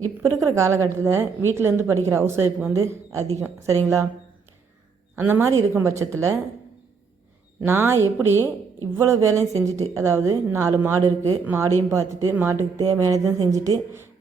இப்போ இருக்கிற காலகட்டத்தில் வீட்டிலேருந்து படிக்கிற ஹவுஸ் ஒய்ஃப் வந்து அதிகம் சரிங்களா? அந்த மாதிரி இருக்கும் பட்சத்தில் நான் எப்படி இவ்வளோ வேலையும் செஞ்சுட்டு அதாவது நாலு மாடு இருக்குது மாடையும் பார்த்துட்டு மாட்டுக்கு தேவையானதையும் செஞ்சுட்டு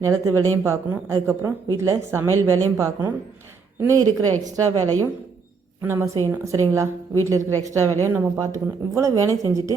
நிலத்து வேலையும் பார்க்கணும் அதுக்கப்புறம் வீட்டில் சமையல் வேலையும் பார்க்கணும். இன்னும் இருக்கிற எக்ஸ்ட்ரா வேலையும் நம்ம செய்யணும் சரிங்களா? வீட்டில் இருக்கிற எக்ஸ்ட்ரா வேலையும் நம்ம பார்த்துக்கணும். இவ்வளோ வேலையும் செஞ்சுட்டு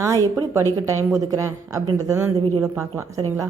நான் எப்படி படிக்க டைம் ஒதுக்குறேன் அப்படின்றத தான் இந்த வீடியோவில் பார்க்கலாம் சரிங்களா?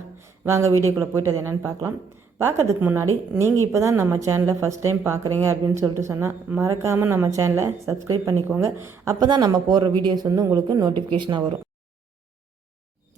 வாங்க வீடியோக்குள்ளே போயிட்டு அது என்னென்னு பார்க்கலாம். பார்க்கறதுக்கு முன்னாடி நீங்கள் இப்போ தான் நம்ம சேனலை ஃபஸ்ட் டைம் பார்க்குறீங்க அப்படின்னு சொல்லிட்டு சொன்னால் மறக்காமல் நம்ம சேனலை சப்ஸ்கிரைப் பண்ணிக்கோங்க. அப்போ தான் நம்ம போடுற வீடியோஸ் வந்து உங்களுக்கு நோட்டிஃபிகேஷனாக வரும்.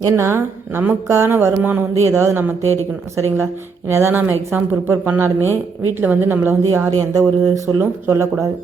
ஏன்னா நமக்கான வருமானம் வந்து ஏதாவது நம்ம தேடிக்கணும். சரிங்களா? என்னதான் நம்ம எக்ஸாம் ப்ரிப்பேர் பண்ணாலுமே வீட்டில் வந்து நம்மளை வந்து யாரும் எந்த ஒரு சொல்லும் சொல்லக்கூடாது.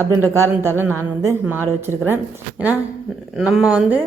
அப்படின்ற காரணத்தால் நான் வந்து மாடு வச்சுருக்கிறேன். ஏன்னா நம்ம வந்து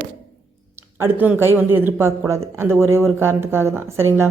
அடுத்தவங்க கை வந்து எதிர்பார்க்கக்கூடாது அந்த ஒரே ஒரு காரணத்துக்காக தான். சரிங்களா?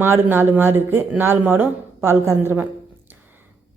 மாடு நாலு மாடு இருக்குது நாலு மாடும் பால் கறந்துருவேன்.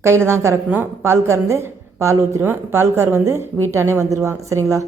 கையில் தான் கறக்கணும். பால் கறந்து பால் ஊற்றிடுவேன் பால்கார் வந்து வீட்டானே வந்துடுவாங்க சரிங்களா?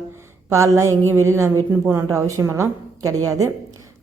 பால்லாம் எங்கேயும் வெளியில் நான் வெட்டுன்னு போகணுன்ற அவசியமெல்லாம் கிடையாது.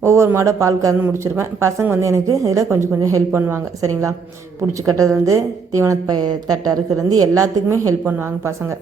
ஒவ்வொரு மாடம் பால் கறந்து முடிச்சிருவேன். பசங்க வந்து எனக்கு இதில் கொஞ்சம் கொஞ்சம் ஹெல்ப் பண்ணுவாங்க. சரிங்களா? பிடிச்சி கட்டுறதுலேருந்து தீவன ப தட்டை அறுக்கிறதுலேருந்து எல்லாத்துக்குமே ஹெல்ப் பண்ணுவாங்க பசங்க.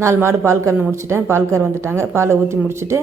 நாலு மாடு பால் கறந்து முடிச்சிட்டேன். பால்கார் வந்துட்டாங்க. பாலை ஊற்றி முடிச்சுட்டு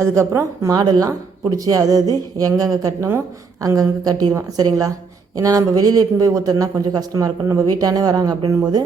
அதுக்கப்புறம் மாடெல்லாம் பிடிச்சி அது அது எங்கெங்கே கட்டினமோ அங்கங்கே கட்டிடுவேன். சரிங்களா? ஏன்னா நம்ம வெளியில் இட்டுன்னு போய் ஊற்றுறதுனா கொஞ்சம் கஷ்டமாக இருக்கும். நம்ம வீட்டானே வராங்க அப்படின்னும் போது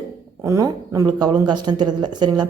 ஒன்றும் நம்மளுக்கு அவ்வளோ கஷ்டம் தெரியல சரிங்களா?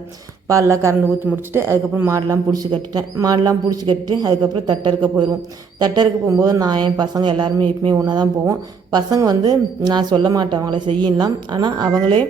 பால்லாம் கறந்து ஊற்றி முடிச்சுட்டு அதுக்கப்புறம் மாடெல்லாம் பிடிச்சி கட்டிட்டேன். மாடெல்லாம் பிடிச்சி கட்டிட்டு அதுக்கப்புறம் தட்டறுக்க போயிடுவோம். தட்டறுக்க போகும்போது நான் என் பசங்க எல்லாருமே எப்பவுமே ஒன்றா தான் போவோம். பசங்க வந்து நான் சொல்ல மாட்டேன். அவங்கள செய்யலாம். ஆனால் அவங்களே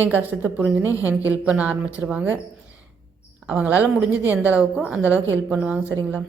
என் கஷ்டத்தை புரிஞ்சுன்னு எனக்கு ஹெல்ப் பண்ண ஆரம்பிச்சிருவாங்க. அவங்களால முடிஞ்சது எந்த அளவுக்கோ அந்த அளவுக்கு ஹெல்ப் பண்ணுவாங்க சரிங்களா?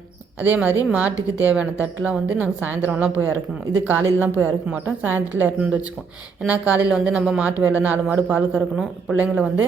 அதே மாதிரி மாட்டுக்கு தேவையான தட்டுலாம் வந்து நாங்கள் சாயந்தரம்லாம் போய் இறக்குவோம் இது காலையிலலாம் போய் இறக்க மாட்டோம். சாயந்தரத்தில் இறந்து வச்சுக்குவோம். ஏன்னா காலையில் வந்து நம்ம மாட்டு வேலை நாலு மாடு பால் கறக்கணும். பிள்ளைங்கள வந்து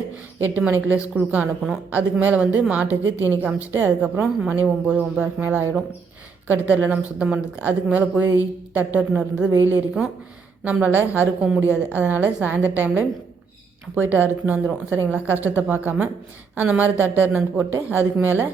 எட்டு மணிக்குள்ளே ஸ்கூலுக்கு அனுப்பணும். அதுக்கு மேலே வந்து மாட்டுக்கு தீனி காமிச்சிட்டு அதுக்கப்புறம் மணி ஒம்பது ஒம்பதுக்கு மேலே ஆகிடும் கட்டுத்தரில் நம்ம சுத்தம் பண்ணுறதுக்கு அதுக்கு மேலே போய் தட்டு இருந்தது வெயில் எரிக்கும் நம்மளால் அறுக்கவும் முடியாது. அதனால் சாயந்தர டைமில் போயிட்டு அறுத்துன்னு வந்துடும் சரிங்களா? கஷ்டத்தை பார்க்காம. அந்த மாதிரி தட்டு போட்டு அதுக்கு மேலே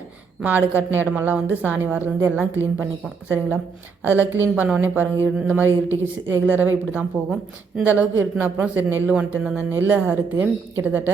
மாடு கட்டின இடமெல்லாம் வந்து சாணி வரதுலேருந்து எல்லாம் க்ளீன் பண்ணிப்போம் சரிங்களா? அதில் க்ளீன் பண்ணோடனே பாருங்கள் இந்த மாதிரி இருட்டிக்கு ரெகுலராகவே இப்படி தான் போகும். இந்த அளவுக்கு இருட்டின அப்புறம் சரி நெல் வந்துட்டு அந்த நெல்லை அறுத்து கிட்டத்தட்ட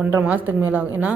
ஒன்றரை மாதத்துக்கு மேலே ஆகும் ஏன்னா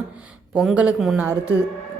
பொங்கலுக்கு முன்னே அறுத்து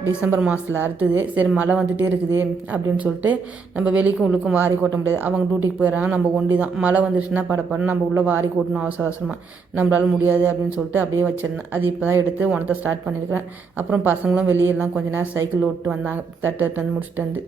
டிசம்பர் மாதத்தில் அறுத்துது சரி மழை வந்துகிட்டே இருக்குது அப்படின்னு சொல்லிட்டு நம்ம வெளிக்கும் உள்ளுக்கும் வாரி கொட்ட முடியாது. அவங்க டியூட்டிக்கு போயிடறாங்க நம்ம ஒண்டி தான் மழை வந்துருச்சுன்னா படப்படம் நம்ம உள்ளே வாரி கொட்டணும் அவசர அவசரமாக நம்மளால் முடியாது அப்படின்னு சொல்லிட்டு அப்படியே வச்சிருந்தேன். அது இப்போ தான் எடுத்து உனத்தை ஸ்டார்ட் பண்ணியிருக்கிறேன் அப்புறம் பசங்களும் வெளியெல்லாம் கொஞ்ச நேரம் சைக்கிள் ஓட்டு வந்தாங்க. தட்டு தட்டு வந்து முடிச்சுட்டு வந்து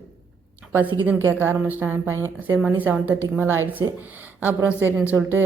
பசிக்குதுன்னு கேட்க ஆரம்பிச்சிட்டான் என் பையன். சரி மணி செவன் தேர்ட்டிக்கு மேலே ஆயிடுச்சு. அப்புறம் சரின்னு சொல்லிட்டு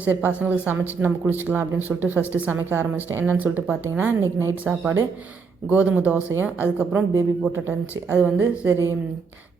சரி பசங்களுக்கு சமைச்சிட்டு நம்ம குளிச்சிக்கலாம் அப்படின்னு சொல்லிட்டு ஃபஸ்ட்டு சமைக்க ஆரம்பிச்சிட்டேன். என்னன்னு சொல்லிட்டு பார்த்தீங்கன்னா இன்றைக்கி நைட் சாப்பாடு கோதுமை தோசையும் அதுக்கப்புறம் பேபி போட்டோட்டா இருந்துச்சு. அது வந்து சரி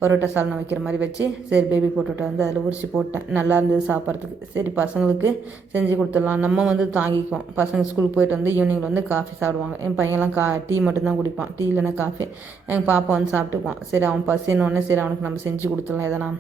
பரோட்டா சால்னா வைக்கிற மாதிரி வச்சு சரி பேபி போட்டோட்டா வந்து அதில் உரிச்சு போட்டேன். நல்லா இருந்தது சாப்பிட்றதுக்கு. சரி பசங்களுக்கு செஞ்சு கொடுத்துடலாம். நம்ம வந்து தாங்கிக்குவோம். பசங்க ஸ்கூலுக்கு போயிட்டு வந்து ஈவினிங்கில் வந்து காஃபி சாப்பிடுவாங்க. என் பையன்லாம் கா டீ மட்டும்தான் குடிப்பான். டீ இல்லைன்னா காஃபி எங்கள் பாப்பா வந்து சாப்பிட்டுப்பான் சரி அவன் பசினோடனே சரி அவனுக்கு நம்ம செஞ்சு கொடுத்துடலாம் எதனா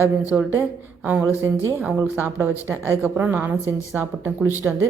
அப்படின்னு சொல்லிட்டு அவங்களுக்கு செஞ்சு அவங்களுக்கு சாப்பிட வச்சுட்டேன். அதுக்கப்புறம் நானும் செஞ்சு சாப்பிட்டேன். குளிச்சுட்டு வந்து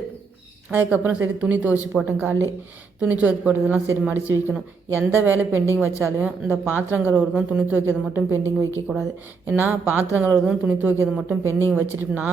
அதுக்கப்புறம் சரி துணி துவைச்சி போட்டேன் காலையில். துணி துவைச்சி போட்டதெல்லாம் சரி மடித்து வைக்கணும். எந்த வேலை பெண்டிங் வச்சாலும் இந்த பாத்திரம் கழுவுறதும் துணி துவைக்கிறது மட்டும் பெண்டிங் வைக்கக்கூடாது. ஏன்னா பாத்திரம் கழுவுறதும் துணி துவைக்கிறது மட்டும் பெண்டிங் வச்சுட்டோம்னா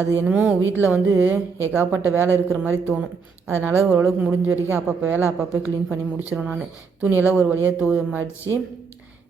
அது என்னமோ வீட்டில் வந்து ஏகாப்பட்ட வேலை இருக்கிற மாதிரி தோணும். அதனால் ஓரளவுக்கு முடிஞ்ச வரைக்கும் அப்பப்போ வேலை அப்பப்போ க்ளீன் பண்ணி முடிச்சிடும் நான். துணியெல்லாம் ஒரு வழியாக தூ மடித்து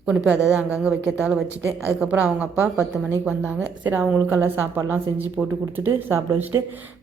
கொண்டு போய் அதாவது அங்கங்கே வைக்கத்தால வச்சுட்டு அதுக்கப்புறம் அவங்க அப்பா பத்து மணிக்கு வந்தாங்க. சரி அவங்களுக்கெல்லாம் சாப்பாடெலாம் செஞ்சு போட்டு கொடுத்துட்டு சாப்பிட வச்சுட்டு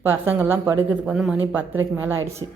பசங்கள்லாம் படுக்கிறதுக்கு வந்து மணி பத்தரைக்கு மேலே ஆயிடுச்சு.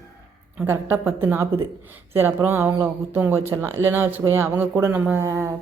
கரெக்டாக பத்து நாற்பது சரி அப்புறம் அவங்கள தூங்க வச்சிடலாம். இல்லைன்னா வச்சுக்கோங்க அவங்க கூட நம்ம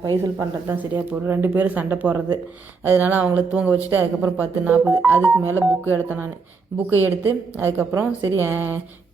பைசல் பண்ணுறது தான் சரியாக போயிடும். ரெண்டு பேரும் சண்டை போடுறது. அதனால அவங்கள தூங்க வச்சுட்டு அதுக்கப்புறம் பத்து நாற்பது அதுக்கு மேலே புக்கு எடுத்தேன் நான். புக்கை எடுத்து அதுக்கப்புறம் சரி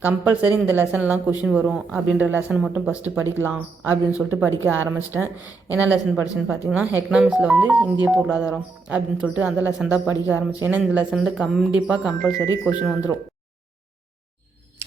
கம்பல்சரி இந்த லெசன்லாம் கொஷின் வரும். அப்படின்ற லெசன் மட்டும் ஃபஸ்ட்டு படிக்கலாம் அப்படின்னு சொல்லிட்டு படிக்க ஆரம்பிச்சிட்டேன். என்ன லெசன் படிச்சுன்னு பார்த்தீங்கன்னா எக்கனாமிக்ஸில் வந்து இந்திய பொருளாதாரம் அப்படின்னு சொல்லிட்டு அந்த லெசன் தான் படிக்க ஆரம்பித்தேன் ஏன்னா இந்த லெசனில் கண்டிப்பாக கம்பல்சரி கொஷின் வந்துடும்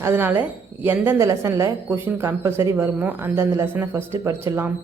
அதனால் எந்தெந்த லெசனில் கொஷின் கம்பல்சரி வருமோ அந்தந்த லெசனை ஃபஸ்ட்டு படிச்சிடலாம்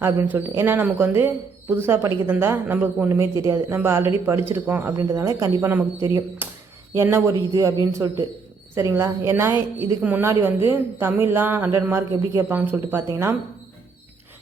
அப்படின்னு சொல்லிட்டு. ஏன்னா நமக்கு வந்து புதுசாக படிக்கிறது இருந்தால் நம்மளுக்கு ஒன்றுமே தெரியாது. நம்ம ஆல்ரெடி படிச்சிருக்கோம் அப்படின்றதுனால கண்டிப்பாக நமக்கு தெரியும். என்ன ஒரு இது அப்படின்னு சொல்லிட்டு. சரிங்களா? ஏன்னா இதுக்கு முன்னாடி வந்து தமிழ்லாம் ஹண்ட்ரட் மார்க் எப்படி கேட்பாங்கன்னு சொல்லிட்டு பார்த்தீங்கன்னா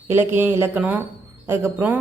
இலக்கியம் இலக்கணம் அதுக்கப்புறம்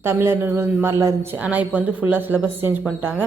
தமிழர்கள் இந்த மாதிரிலாம் இருந்துச்சு. ஆனால் இப்போ வந்து ஃபுல்லாக சிலபஸ் சேஞ்ச் பண்ணிட்டாங்க.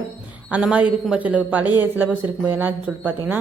அந்த மாதிரி இருக்கும் பட்சத்தில் பழைய சிலபஸ் இருக்கும்போது என்னான்னு சொல்லிட்டு பார்த்தீங்கன்னா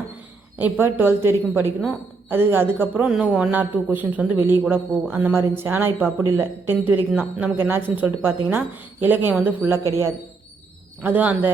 இப்போ டுவெல்த் வரைக்கும் படிக்கணும். அது அதுக்கப்புறம் இன்னும் ஒன் ஆர் டூ கொஷின்ஸ் வந்து வெளியே கூட போகும். அந்த மாதிரி இருந்துச்சு. ஆனால் இப்போ அப்படி இல்லை. டென்த் வரைக்கும் தான். நமக்கு என்னாச்சுன்னு சொல்லிட்டு பார்த்தீங்கன்னா இலக்கியம் வந்து ஃபுல்லாக கிடையாது. அதுவும் அந்த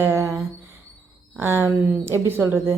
எப்படி சொல்கிறது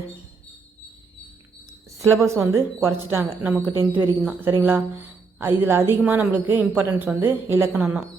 சிலபஸ் வந்து குறைச்சிட்டாங்க. நமக்கு டென்த் வரைக்கும் தான். சரிங்களா? இதில் அதிகமாக நம்மளுக்கு இம்பார்ட்டன்ஸ் வந்து இலக்கணம் தான்.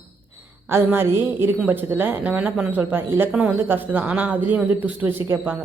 அது மாதிரி இருக்கும் பட்சத்தில் நம்ம என்ன பண்ணணும்னு சொல்லிப்பேன் இலக்கணம் வந்து கஷ்டம் தான். ஆனால் அதுலேயும் வந்து ட்விஸ்ட் வச்சு கேட்பாங்க.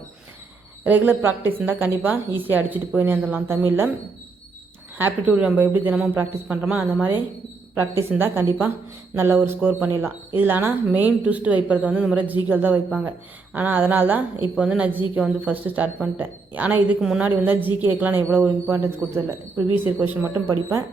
ரெகுலர் ப்ராக்டிஸ் இருந்தால் கண்டிப்பாக ஈஸியாக அடிச்சுட்டு போயினே வந்துடலாம் தமிழில் ஆப்டிடியூட் நம்ம எப்படி தினமும் ப்ராக்டிஸ் பண்ணுறோமோ அந்த மாதிரி ப்ராக்டிஸ் இருந்தால் கண்டிப்பாக நல்ல ஒரு ஸ்கோர் பண்ணிடலாம். இதில் ஆனால் மெயின் ட்விஸ்ட் வைப்பது வந்து இந்த முறை ஜிகேல் தான் வைப்பாங்க. ஆனால் அதனால தான் இப்போ வந்து நான் ஜிகே வந்து ஃபஸ்ட்டு ஸ்டார்ட் பண்ணிட்டேன். ஆனால் இதுக்கு முன்னாடி வந்து ஜிகேக்கெலாம் நான் எவ்வளோ ஒரு இம்பார்ட்டன்ஸ் கொடுத்ததில்ல ப்ரீவியஸ் இயர் கொஷின் மட்டும் படிப்பேன்.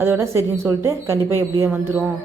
அதோட சரின்னு சொல்லிட்டு கண்டிப்பாக எப்படியோ வந்துடும்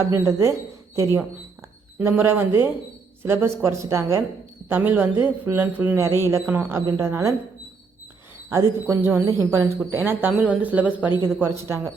அப்படின்றது தெரியும். இந்த முறை வந்து சிலபஸ் குறைச்சிட்டாங்க. தமிழ் வந்து ஃபுல் அண்ட் ஃபுல் நிறைய இலக்கணம் அப்படின்றதுனால அதுக்கு கொஞ்சம் வந்து இம்பார்ட்டன்ஸ் கொடுத்தேன். ஏன்னா தமிழ் வந்து சிலபஸ் படிக்கிறது குறைச்சிட்டாங்க.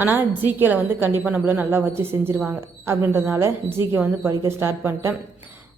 ஆனால் ஜிகேல வந்து கண்டிப்பாக நம்மள நல்லா வச்சு செஞ்சுருவாங்க அப்படின்றதுனால ஜிகே வந்து படிக்க ஸ்டார்ட் பண்ணிட்டேன்.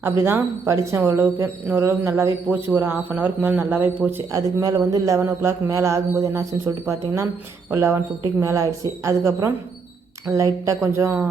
அப்படி தான் படித்தேன் ஓரளவுக்கு. ஓரளவுக்கு நல்லாவே போச்சு. ஒரு ஆஃப் அன் ஹவருக்கு மேலே நல்லாவே போச்சு. அதுக்கு மேலே வந்து லெவன் ஓ கிளாக் மேலே ஆகும்போது என்னாச்சுன்னு சொல்லிட்டு பார்த்தீங்கன்னா ஒரு லெவன் ஃபிஃப்டிக்கு மேலே ஆயிடுச்சு. அதுக்கப்புறம் லைட்டாக கொஞ்சம்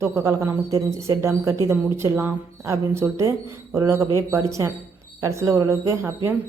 தூக்க கலக்கம் நமக்கு தெரிஞ்சு சரி டம் கட்டி இதை முடிச்சிடலாம் அப்படின்னு சொல்லிட்டு ஓரளவுக்கு அப்படியே படித்தேன். கடைசியில் ஓரளவுக்கு அப்பயும்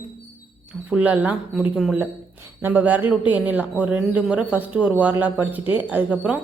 ஃபுல்லாலாம் முடிக்க முடில நம்ம விரல் விட்டு எண்ணிடலாம். ஒரு ரெண்டு முறை ஃபஸ்ட்டு ஒரு வாரலாக படிச்சுட்டு அதுக்கப்புறம்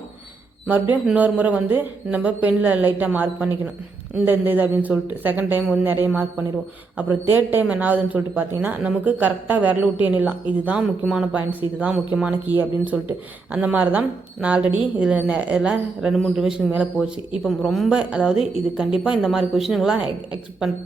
மறுபடியும் இன்னொரு முறை வந்து நம்ம பெனில் லைட்டாக மார்க் பண்ணிக்கணும். இந்த இந்த இது அப்படின்னு சொல்லிட்டு செகண்ட் டைம் வந்து நிறைய மார்க் பண்ணிடுவோம். அப்புறம் தேர்ட் டைம் என்ன ஆகுதுன்னு சொல்லிட்டு பார்த்தீங்கன்னா நமக்கு கரெக்டாக விரல் விட்டு எண்ணிடலாம். இதுதான் முக்கியமான பாயிண்ட்ஸ் இதுதான் முக்கியமான கீ அப்படின்னு சொல்லிட்டு. அந்த மாதிரி தான் நான் ஆல்ரெடி இதில் இதெல்லாம் ரெண்டு மூணு ரிவிஷனுக்கு மேலே போச்சு. இப்போ ரொம்ப அதாவது இது கண்டிப்பாக இந்த மாதிரி கொஷினுங்களாம் எக்ஸ்பெக்ட் பண்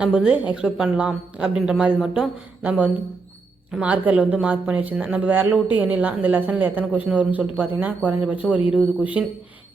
நம்ம வந்து எக்ஸ்பெக்ட் பண்ணலாம் அப்படின்ற மாதிரி மட்டும் நம்ம வந்து மார்க்கரில் வந்து மார்க் பண்ணி வச்சுருந்தேன். நம்ம விரல விட்டு எண்ணிடலாம். இந்த லெசனில் எத்தனை கொஷின் வரும்னு சொல்லிட்டு பார்த்தீங்கன்னா குறைஞ்சபட்சம் ஒரு இருபது கொஷின்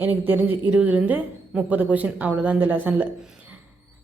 எனக்கு தெரிஞ்சு இருபதுலேருந்து முப்பது கொஷின் அவ்வளோதான் இந்த லெசனில்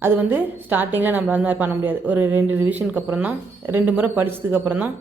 அது வந்து ஸ்டார்டிங்கில் நம்மளால் அந்த மாதிரி பண்ண முடியாது. ஒரு ரெண்டு ரிவிஷனுக்கு அப்புறம் தான் ரெண்டு முறை படிச்சதுக்கு அப்புறம் தான்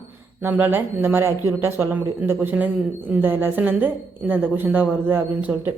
நம்மளால் இந்த மாதிரி அக்யூரேட்டாக சொல்ல முடியும். இந்த கொஷின் இந்த லெசன்லேருந்து இந்த இந்த கொஷின் தான் வருது அப்படின்னு சொல்லிட்டு.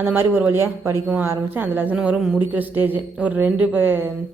அந்த மாதிரி ஒரு வழியாக படிக்கவும் ஆரம்பித்தேன் அந்த லெசன் வரும் முடிக்கிற ஸ்டேஜ் ஒரு ரெண்டு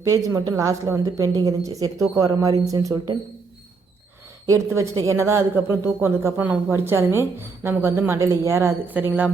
பேஜ் மட்டும் லாஸ்ட்டில் வந்து பெண்டிங் இருந்துச்சு. சரி தூக்கம் வர மாதிரி இருந்துச்சுன்னு சொல்லிட்டு எடுத்து வச்சுட்டு என்னதான் அதுக்கப்புறம் தூக்கம் வந்ததுக்கப்புறம் நம்ம படித்தாலுமே நமக்கு வந்து மண்டையில் ஏறாது. சரிங்களா?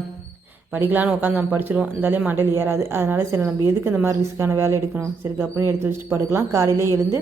படிக்கலான்னு உட்காந்து நம்ம படிச்சிருவோம். இருந்தாலே மண்டையில் ஏறாது. அதனால் சரி நம்ம எதுக்கு இந்த மாதிரி ரிஸ்க்கான வேலை எடுக்கணும்? சரி அப்படின்னு எடுத்து வச்சுட்டு படுக்கலாம். காலையிலே எழுந்து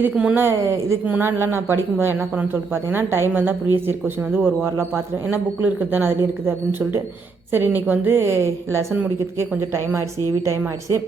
இதுக்கு முன்னே இதுக்கு முன்னாடிலாம் நான் படிக்கும்போது என்ன பண்ணணும்னு சொல்லிட்டு பார்த்தீங்கன்னா டைம் வந்தால் ப்ரீவியஸ் இயர் கொஷின் வந்து ஒரு வாரலாம் பார்த்துருவேன் ஏன்னா புக்கில் இருக்கிறது தானே அதுலேயும் இருக்குது அப்படின்னு சொல்லிட்டு. சரி இன்றைக்கி வந்து லெசன் முடிக்கிறதுக்கே கொஞ்சம் டைம் ஆயிடுச்சு ஹெவி டைம் ஆயிடுச்சு.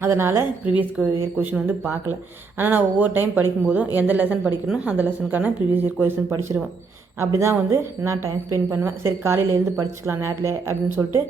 அதனால் ப்ரீவியஸ் இயர் கொஷின் வந்து பார்க்கல ஆனால் நான் ஒவ்வொரு டைம் படிக்கும்போதும் எந்த லெசன் படிக்கணும் அந்த லெசனுக்கான ப்ரீவியஸ் இயர் கொஷின் படிச்சிருவேன். அப்படி தான் வந்து நான் டைம் ஸ்பெண்ட் பண்ணுவேன். சரி காலையில் எழுந்து படிச்சுக்கலாம் நேரில் அப்படின்னு சொல்லிட்டு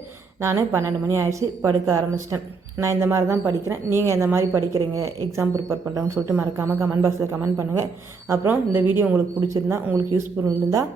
நான் பன்னெண்டு மணி ஆயிடுச்சு படுக்க ஆரம்பிச்சிட்டேன். நான் இந்த மாதிரி தான் படிக்கிறேன். நீங்கள் எந்த மாதிரி படிக்கிறீங்க? எக்ஸாம் ப்ரிப்பேர் பண்ணுறோன்னு சொல்லிட்டு மறக்காமல் கமெண்ட் பாக்ஸில் கமெண்ட் பண்ணுங்கள் அப்புறம் இந்த வீடியோ உங்களுக்கு பிடிச்சிருந்தா உங்களுக்கு யூஸ்ஃபுல் இருந்தால்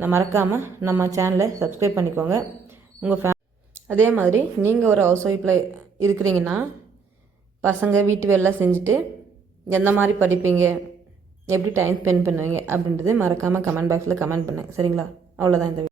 நான் மறக்காமல் நம்ம சேனலை சப்ஸ்கிரைப் பண்ணிக்கோங்க. உங்கள் ஃபே அதே மாதிரி நீங்கள் ஒரு ஹவுஸ் ஒய்ஃபில் இருக்கிறீங்கன்னா பசங்க வீட்டு வேலை செஞ்சுட்டு எந்த மாதிரி படிப்பீங்க? எப்படி டைம் ஸ்பெண்ட் பண்ணுவீங்க அப்படின்றது மறக்காமல் கமெண்ட் பாக்ஸில் கமெண்ட் பண்ணுங்கள் சரிங்களா அவ்வளோதான் இந்த.